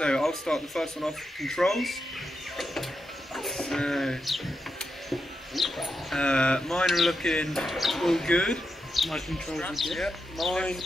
So I'll start the first one off. Controls. So uh, mine are looking all good. My controls are good. Yep, mine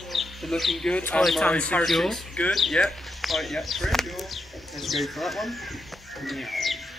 are looking good. Tight and my parachute's good. Yep. Tight, yep, secure. Let's go for that one. Yeah.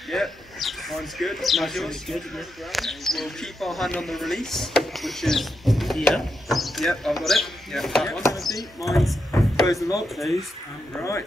Yep. Mine's good. Nice yours? good, yeah. We'll keep our hand on the release, which is Yeah. yep, I've got it. Yep, that one. Timothy. Mine's close the lock. Closed. and Right.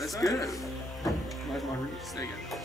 That's good. Where's my you go.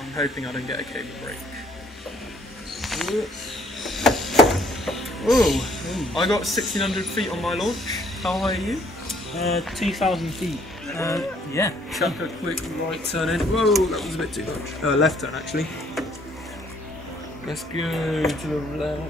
I'm hoping I don't get a cable break. Oh, I got 1600 feet on my launch. How high are you? Uh, 2,000 feet. Uh, yeah. Chuck a quick right turn in. Whoa, that was a bit too much. Uh, left turn actually. Let's go to the left.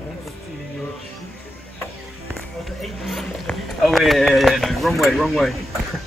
Oh yeah, yeah, yeah, yeah, no, wrong way, wrong way.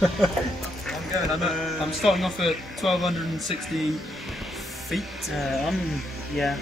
I'm going. I'm, at, I'm starting off at 1260 feet. Uh, I'm, yeah.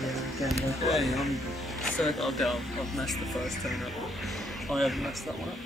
Yeah, again, yeah. Okay, I'm third. I've, done- I've messed the first turn up. I have messed that one up.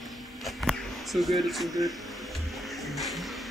It's all good. It's all good.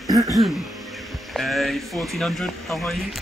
uh, 1400. How high are you?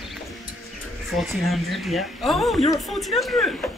1,400, yeah. Oh, you're at 1400.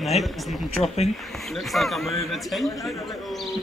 No, I'm dropping. Looks like I'm overtaking a little.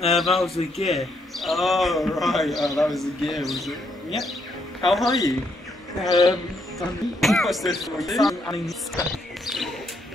Uh, that was the gear. Oh right, oh, that was the gear, was it? Yep. How are you? Um, What's this for you?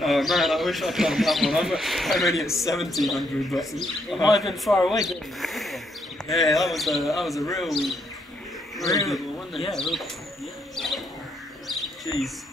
Oh man, I wish I found that one. I'm, I'm only at 1700, but it might have been far away, but it was a good one. yeah, that was a that was a real, real good one, wasn't it? Yeah, real, yeah. Jeez.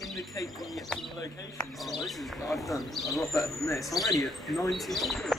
Indicate the, the location. Oh, this is I've done a lot better than this. I'm only at 1900.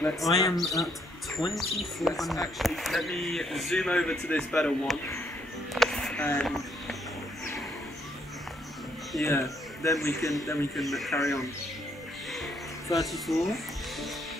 Let's I am at Let's 2,400. actually let me zoom over to this better one, and yeah, then we can then we can carry on. 34.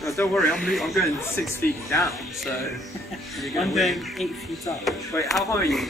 No, don't worry, I'm I'm going six feet down, so I'm going 8 feet up. Wait, how high are you?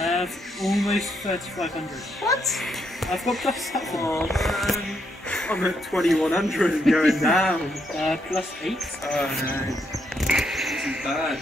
Uh, almost 3,500. What? I've got plus 7. Oh man, I'm at 2100 and going down. Uh, plus 8. Oh no, this is bad.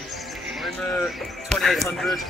I'm at 2800,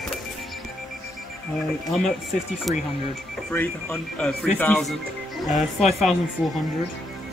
Uh, I'm at 5,300. 3000, uh, 3000. Uh, 5,400.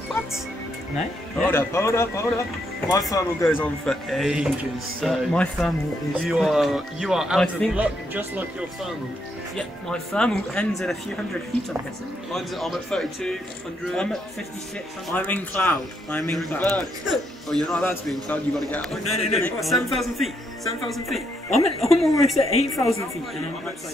What? No? Hold up, hold up, hold up. My thermal goes on for ages, so Uh, my thermal is. you are you are I out of think- luck, just like your thermal. Yeah, my thermal ends at a few hundred feet, I'm guessing. Mine's at, I'm at 3200. I'm at 56. I'm in cloud. I'm You're in in cloud. cloud. oh, you're not allowed to be in cloud. you've got to get out. Oh, no, no, no. Oh. 7,000 feet. 7,000 feet. I'm, at, I'm almost at 8,000 feet. And I'm I'm at upside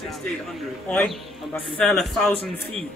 6,800. I I'm back fell a thousand feet.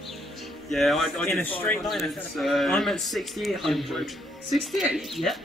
Yeah, I, I in did a straight line, So I'm at 6,800. 68. Yep.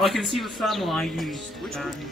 I can see the thermal I used. Which and, one?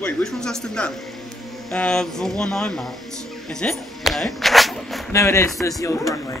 Wait, which one's Aston Down? Uh, the one I'm at. Is it? No. No, it is. There's the old runway.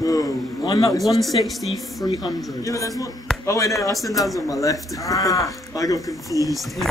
Whoa. I'm at this is 160, 300. Yeah, but there's one. Oh wait, no, Aston Down's on my left. Ah. I got confused. No.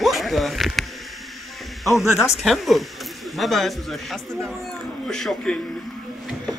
What the? Oh no, that's Kemble. My bad. This was a Aston Down. A shocking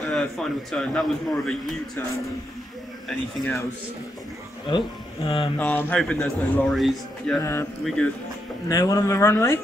uh, final turn. That was more of a U-turn than anything else. Oh. Um. Oh, I'm hoping there's no lorries. Yeah, Uh, we good. no one on the runway.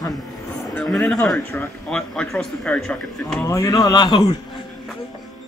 Um, No, I'm we're in on a the Perry hole. track. I, I crossed the peri track at 15. oh, you're not allowed.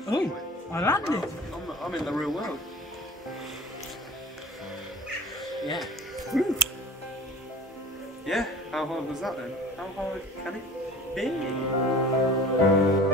Oh, I landed. I'm, I'm in the real world. Yeah. Yeah, how hard was that then? How hard can it be?